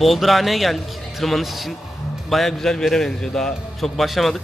Boulderhane'ye geldik tırmanış için. Baya güzel bir yere benziyor. Daha çok başlamadık.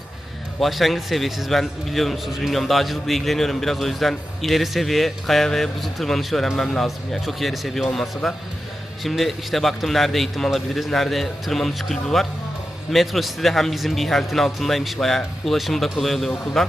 Başlangıç seviyesiz. Ben biliyor musunuz bilmiyorum. Dağcılıkla ilgileniyorum biraz. O yüzden ileri seviye kaya ve buzul tırmanışı öğrenmem lazım. Yani çok ileri seviye olmasa da. Şimdi işte baktım nerede eğitim alabiliriz. Nerede tırmanış kulübü var. Metro City'de hem bizim bir health'in altındaymış. Baya ulaşımı da kolay oluyor okuldan.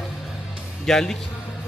Geldik.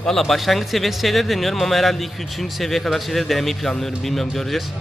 Valla başlangıç seviyesi şeyleri deniyorum ama herhalde 2-3. seviyeye kadar şeyleri denemeyi planlıyorum. Bilmiyorum göreceğiz.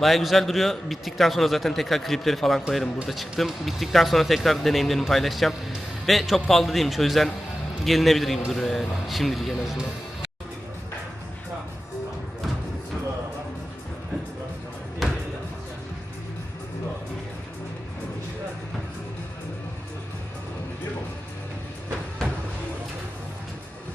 Baya güzel duruyor. Bittikten sonra zaten tekrar klipleri falan koyarım burada çıktım. Bittikten sonra tekrar deneyimlerimi paylaşacağım. Ve çok pahalı değilmiş o yüzden gelinebilir gibi duruyor yani. Şimdilik en azından.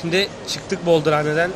Şimdi çıktık Boulderhane'den.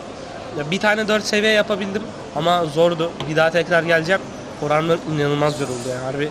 Ya bir tane 4 seviye yapabildim ama zordu. Bir daha tekrar geleceğim. Oranlar inanılmaz zor oldu yani. Harbi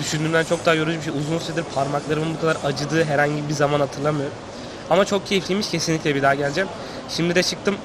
düşündüğümden çok daha yorucu bir şey. Uzun süredir parmaklarımın bu kadar acıdığı herhangi bir zaman hatırlamıyorum. Ama çok keyifliymiş. Kesinlikle bir daha geleceğim. Şimdi de çıktım.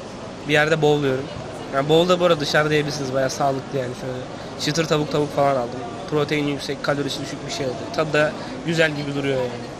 Bir yerde bowluyorum. Yani bowl da bu arada dışarıda yiyebilirsiniz. Bayağı sağlıklı yani şöyle. Çıtır tavuk tavuk falan aldım. Protein yüksek, kalorisi düşük bir şey oldu. Tadı da güzel gibi duruyor yani.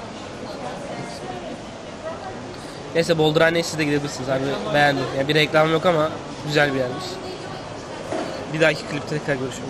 Neyse Boulderhane'ye siz de gidebilirsiniz abi beğendim. Yani bir reklam yok ama güzel bir yermiş. Bir dahaki klipte tekrar görüşürüz.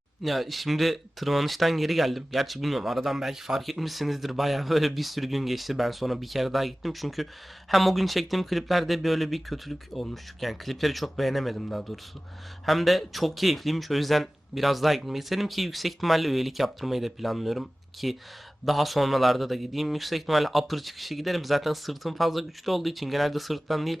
Ya şimdi tırmanıştan geri geldim. Gerçi bilmiyorum aradan belki fark etmişsinizdir. Bayağı böyle bir sürü gün geçti. Ben sonra bir kere daha gittim. Çünkü hem o gün çektiğim kliplerde böyle bir kötülük olmuş. Yani klipleri çok beğenemedim daha doğrusu. Hem de çok keyifliymiş. O yüzden biraz daha gitmeyi istedim ki yüksek ihtimalle üyelik yaptırmayı da planlıyorum. Ki daha sonralarda da gideyim. Yüksek ihtimalle upper çıkışı giderim. Zaten sırtım fazla güçlü olduğu için genelde sırttan değil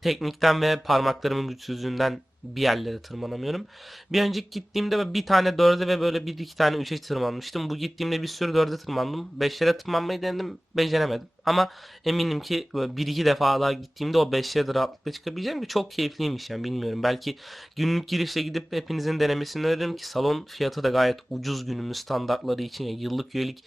teknikten ve parmaklarımın güçsüzlüğünden bir yerlere tırmanamıyorum. Bir önceki gittiğimde bir tane dörde ve böyle bir iki tane üçe tırmanmıştım. Bu gittiğimde bir sürü dörde tırmandım. Beşlere tırmanmayı denedim. Beceremedim. Ama eminim ki böyle bir iki defa daha gittiğimde o beşlere de rahatlıkla çıkabileceğim ki çok keyifliymiş yani bilmiyorum. Belki günlük girişle gidip hepinizin denemesini öneririm ki salon fiyatı da gayet ucuz günümüz standartları için. Yani yıllık üyelik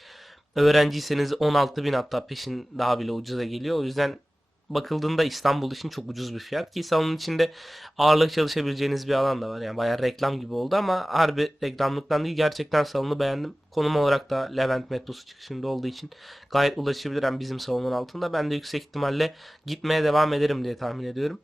öğrenciyseniz 16 bin hatta peşin daha bile ucuza geliyor. O yüzden bakıldığında İstanbul için çok ucuz bir fiyat ki salonun içinde ağırlık çalışabileceğiniz bir alan da var. Yani bayağı reklam gibi oldu ama harbi reklamlıktan değil gerçekten salonu beğendim. Konum olarak da Levent metrosu çıkışında olduğu için gayet ulaşabilir hem bizim salonun altında. Ben de yüksek ihtimalle gitmeye devam ederim diye tahmin ediyorum.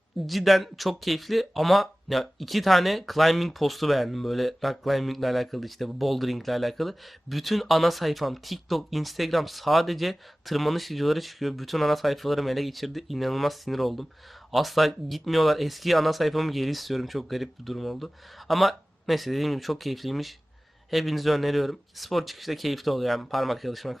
Cidden çok keyifli ama ya iki tane climbing postu beğendim böyle rock climbing ile alakalı işte bu bouldering ile alakalı. Bütün ana sayfam TikTok, Instagram sadece tırmanış videoları çıkıyor. Bütün ana sayfalarımı ele geçirdi. İnanılmaz sinir oldum. Asla gitmiyorlar. Eski ana sayfamı geri istiyorum. Çok garip bir durum oldu. Ama neyse dediğim gibi çok keyifliymiş. Hepinize öneriyorum. Spor çıkışta keyifli oluyor yani parmak çalışmak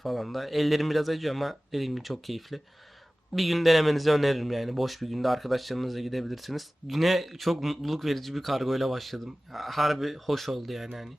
falan da. Ellerim biraz acıyor ama dediğim gibi çok keyifli bir gün denemenizi öneririm yani. Boş bir günde arkadaşlarınızla gidebilirsiniz. Yine çok mutluluk verici bir kargoyla başladım. Harbi hoş oldu yani hani.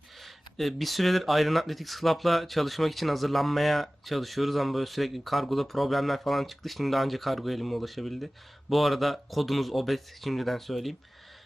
Ee, Bir süredir Iron Athletics Club'la çalışmak için hazırlanmaya çalışıyoruz ama böyle sürekli kargoda problemler falan çıktı. Şimdi ancak kargo elime ulaşabildi. Bu arada kodumuz OBET şimdiden söyleyeyim.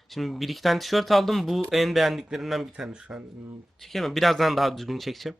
Şimdi bir iki tane tişört aldım. Bu en beğendiklerimden bir tanesi şu an. Hmm, Çekemem. Birazdan daha düzgün çekeceğim.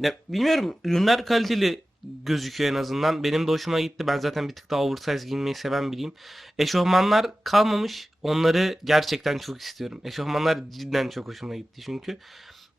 Ya, bilmiyorum ürünler kaliteli gözüküyor en azından. Benim de hoşuma gitti. Ben zaten bir tık daha oversize giyinmeyi seven biriyim. Eşofmanlar kalmamış. Onları gerçekten çok istiyorum. Eşofmanlar cidden çok hoşuma gitti çünkü.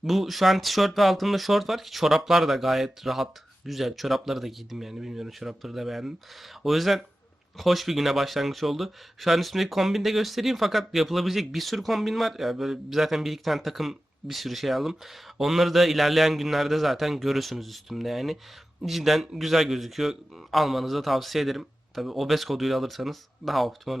Bu şu an tişört ve altımda şort var ki çoraplar da gayet rahat. Güzel. Çorapları da giydim yani. Bilmiyorum çorapları da beğendim. O yüzden hoş bir güne başlangıç oldu. Şu an üstümdeki kombini de göstereyim fakat yapılabilecek bir sürü kombin var. Yani böyle zaten bir iki tane takım bir sürü şey aldım. Onları da ilerleyen günlerde zaten görürsünüz üstümde yani. Cidden güzel gözüküyor. Almanızı tavsiye ederim. Tabi obez koduyla alırsanız daha optimal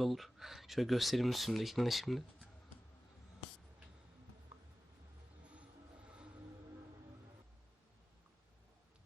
olur. Şöyle göstereyim üstümdekini de şimdi.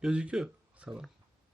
Gözüküyor sanırım.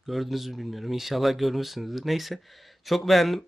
Gördünüz mü bilmiyorum. İnşallah görmüşsünüzdür. Neyse. Çok beğendim.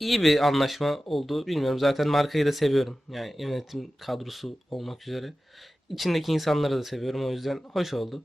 İyi bir anlaşma oldu. Bilmiyorum. Zaten markayı da seviyorum. Yani yönetim kadrosu olmak üzere. İçindeki insanları da seviyorum. O yüzden hoş oldu.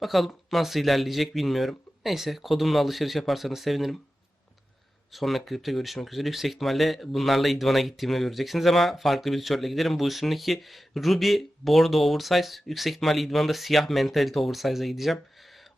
Bakalım nasıl ilerleyecek bilmiyorum. Neyse kodumla alışveriş yaparsanız sevinirim. Sonraki klipte görüşmek üzere. Yüksek ihtimalle bunlarla idmana gittiğimde göreceksiniz ama farklı bir tişörtle giderim. Bu üstündeki Ruby Bordeaux Oversize. Yüksek ihtimalle idmanda siyah Mentality Oversize'a gideceğim.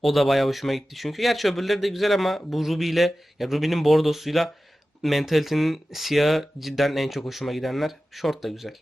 O da bayağı hoşuma gitti çünkü. Gerçi öbürleri de güzel ama bu Ruby ile ya Ruby'nin Bordeaux'uyla Mentality'nin siyahı cidden en çok hoşuma gidenler. Short da güzel.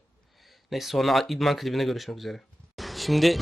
Neyse sonra idman klibinde görüşmek üzere. Şimdi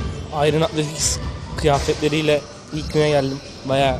Iron Athletics kıyafetleriyle ilk güne geldim. Bayağı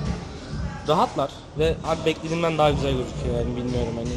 rahatlar ve abi beklediğimden daha güzel gözüküyor yani bilmiyorum hani.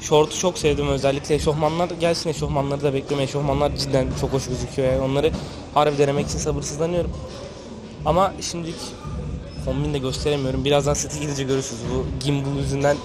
Şortu çok sevdim özellikle eşofmanlar gelsin eşofmanları da bekliyorum. Eşofmanlar cidden çok hoş gözüküyor yani onları harbi denemek için sabırsızlanıyorum. Ama şimdilik kombin de gösteremiyorum. Birazdan sete gidince görürsünüz. Bu gimbal yüzünden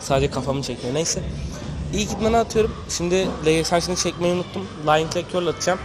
sadece kafamı çekiyor. Neyse. İyi gitmeni atıyorum. Şimdi LGS'ini çekmeyi unuttum. Line leg curl atacağım.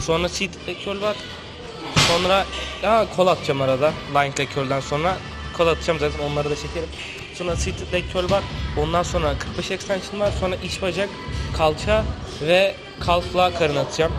Sonra cheat leg curl var. Sonra ya kol atacağım arada. Line curl'den sonra kol atacağım zaten onları da çekerim. Sonra cheat leg var. Ondan sonra 45 extension var. Sonra iç bacak, kalça ve kalfla karın atacağım.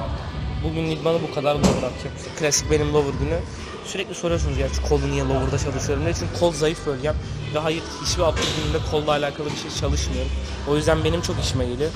Bugün idmanı bu kadar lower atacağım. Klasik benim lower günü. Sürekli soruyorsunuz gerçi kolu niye lower'da çalışıyorum diye. Çünkü kol zayıf bölgem. Ve hayır hiçbir upper gününde kolla alakalı bir şey çalışmıyorum. O yüzden benim çok işime geliyor.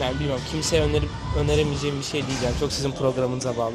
Yani bilmiyorum kimseye önerip öneremeyeceğim bir şey değil yani. Çok sizin programınıza bağlı.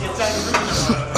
Geçen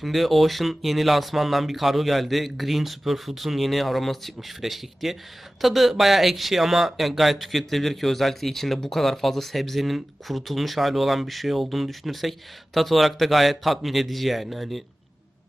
Şimdi Ocean yeni lansmandan bir kargo geldi. Green Superfoods'un yeni aroması çıkmış Fresh Kick diye. Tadı bayağı ekşi ama yani gayet tüketilebilir ki özellikle içinde bu kadar fazla sebzenin kurutulmuş hali olan bir şey olduğunu düşünürsek tat olarak da gayet tatmin edici yani. Hani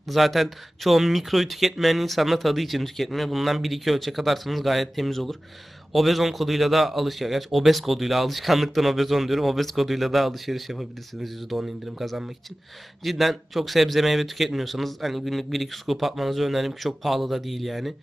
zaten çoğu mikroyu tüketmeyen insanla tadı için tüketmiyor. Bundan 1-2 ölçek atarsanız gayet temiz olur. Obezon koduyla da alış gerçi obez koduyla alışkanlıktan obezon diyorum. Obez koduyla da alışveriş yapabilirsiniz %10 indirim kazanmak için. Cidden çok sebze meyve tüketmiyorsanız hani günlük 1-2 scoop atmanızı öneririm ki çok pahalı da değil yani.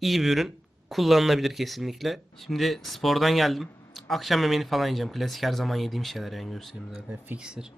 İyi bir ürün. Kullanılabilir kesinlikle. Şimdi spordan geldim. Akşam yemeğini falan yiyeceğim. Klasik her zaman yediğim şeyler yani göstereyim zaten. Fixtir.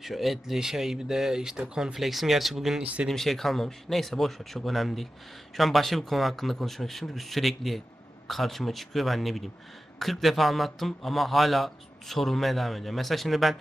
Şu etli şey bir de işte cornflakes'im. Gerçi bugün istediğim şey kalmamış. Neyse boş ver çok önemli değil. Şu an başka bir konu hakkında konuşmak istiyorum. Çünkü sürekli karşıma çıkıyor ben ne bileyim. 40 defa anlattım ama hala sorulmaya devam ediyor. Mesela şimdi ben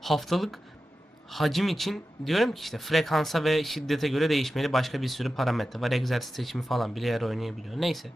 haftalık hacim için diyorum ki işte frekansa ve şiddete göre değişmeli başka bir sürü parametre var. Egzersiz seçimi falan bile yer oynayabiliyor. Neyse.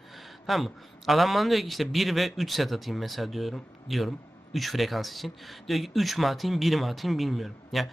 Tamam mı? Adam bana diyor ki işte 1 ve 3 set atayım mesela diyorum. Diyorum. 3 frekans için. Diyor ki 3 mü atayım 1 mi atayım bilmiyorum. Yani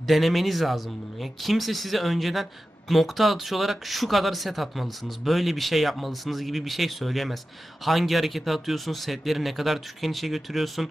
denemeniz lazım bunu. Yani kimse size önceden nokta atışı olarak şu kadar set atmalısınız. Böyle bir şey yapmalısınız gibi bir şey söyleyemez. Hangi hareketi atıyorsun, setleri ne kadar tükenişe götürüyorsun,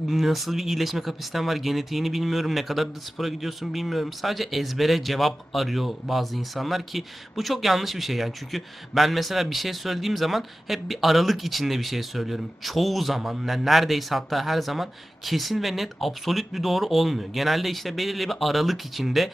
nasıl bir iyileşme kapasiten var, genetiğini bilmiyorum, ne kadar da spora gidiyorsun bilmiyorum. Sadece ezbere cevap arıyor bazı insanlar ki bu çok yanlış bir şey yani. Çünkü ben mesela bir şey söylediğim zaman hep bir aralık içinde bir şey söylüyorum. Çoğu zaman, yani neredeyse hatta her zaman kesin ve net absolut bir doğru olmuyor. Genelde işte belirli bir aralık içinde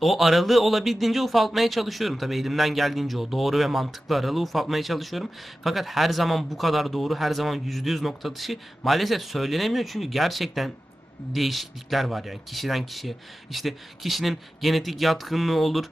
o aralığı olabildiğince ufaltmaya çalışıyorum. Tabii elimden geldiğince o doğru ve mantıklı aralığı ufaltmaya çalışıyorum. Fakat her zaman bu kadar doğru, her zaman %100 nokta atışı maalesef söylenemiyor çünkü gerçekten değişiklikler var yani kişiden kişiye. İşte kişinin genetik yatkınlığı olur,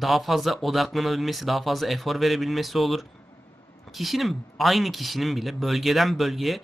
daha fazla odaklanabilmesi, daha fazla efor verebilmesi olur. Kişinin aynı kişinin bile bölgeden bölgeye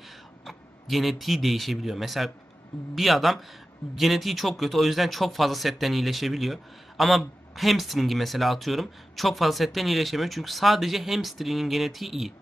genetiği değişebiliyor. Mesela bir adam genetiği çok kötü o yüzden çok fazla setten iyileşebiliyor. Ama hamstringi mesela atıyorum çok fazla setten iyileşemiyor çünkü sadece hamstringin genetiği iyi.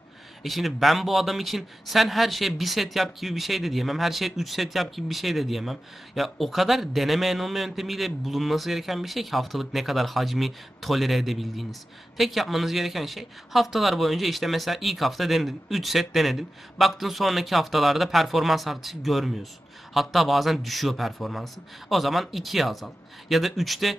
E şimdi ben bu adam için sen her şeye bir set yap gibi bir şey de diyemem. Her şeye 3 set yap gibi bir şey de diyemem. Ya o kadar deneme yanılma yöntemiyle bulunması gereken bir şey ki haftalık ne kadar hacmi tolere edebildiğiniz. Tek yapmanız gereken şey haftalar boyunca işte mesela ilk hafta denedin. 3 set denedin. Baktın sonraki haftalarda performans artışı görmüyorsun. Hatta bazen düşüyor performansın. O zaman 2'ye azal. Ya da 3'te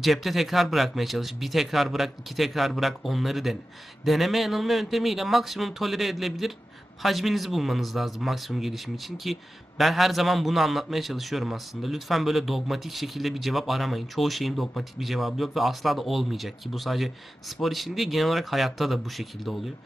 cepte tekrar bırakmaya çalış. Bir tekrar bırak, iki tekrar bırak onları dene. Deneme yanılma yöntemiyle maksimum tolere edilebilir hacminizi bulmanız lazım maksimum gelişim için ki ben her zaman bunu anlatmaya çalışıyorum aslında. Lütfen böyle dogmatik şekilde bir cevap aramayın. Çoğu şeyin dogmatik bir cevabı yok ve asla da olmayacak ki bu sadece spor için değil genel olarak hayatta da bu şekilde oluyor.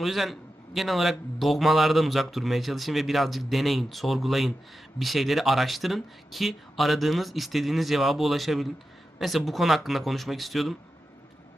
O yüzden genel olarak dogmalardan uzak durmaya çalışın ve birazcık deneyin, sorgulayın, bir şeyleri araştırın ki aradığınız, istediğiniz cevaba ulaşabilin. Mesela bu konu hakkında konuşmak istiyordum.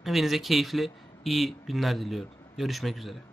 Hepinize keyifli, iyi günler diliyorum. Görüşmek üzere.